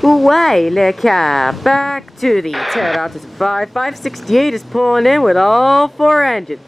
Away, cab, back to the Pterodactyl 5. 568 is pulling in with all four engines.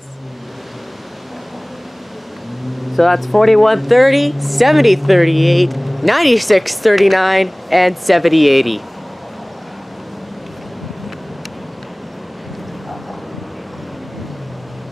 So that's 4130, 7038, 9639, and 7080.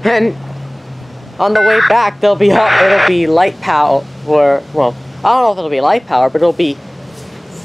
And on the way back, there'll be it'll be light power. Or well, I don't know if it'll be light power, but it'll be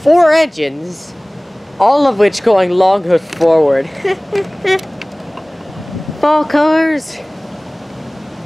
four engines, all of which going long hood forward. Fall colors.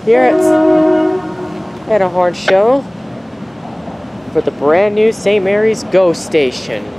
Here it's at a horn show for the brand new St. Mary's Go Station.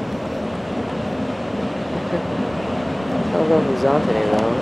I don't know who's on today though.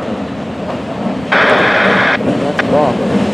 That's.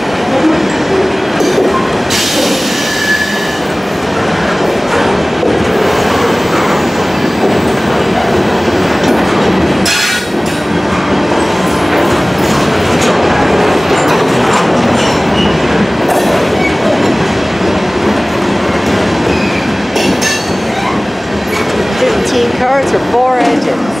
15 cards for four engines.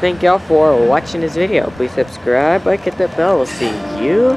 Thank y'all for watching this video. Please subscribe, like, hit the bell. We'll see you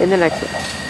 in the next one.